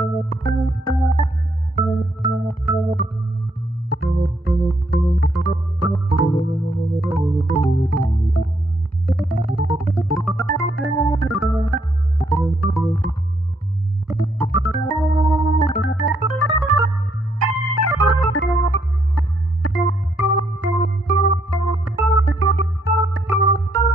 Thank you.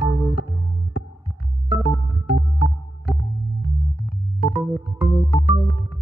Thank you.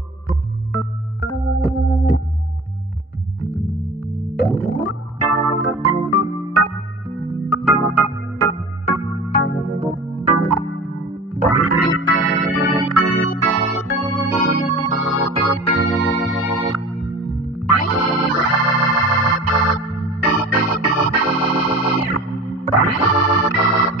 Música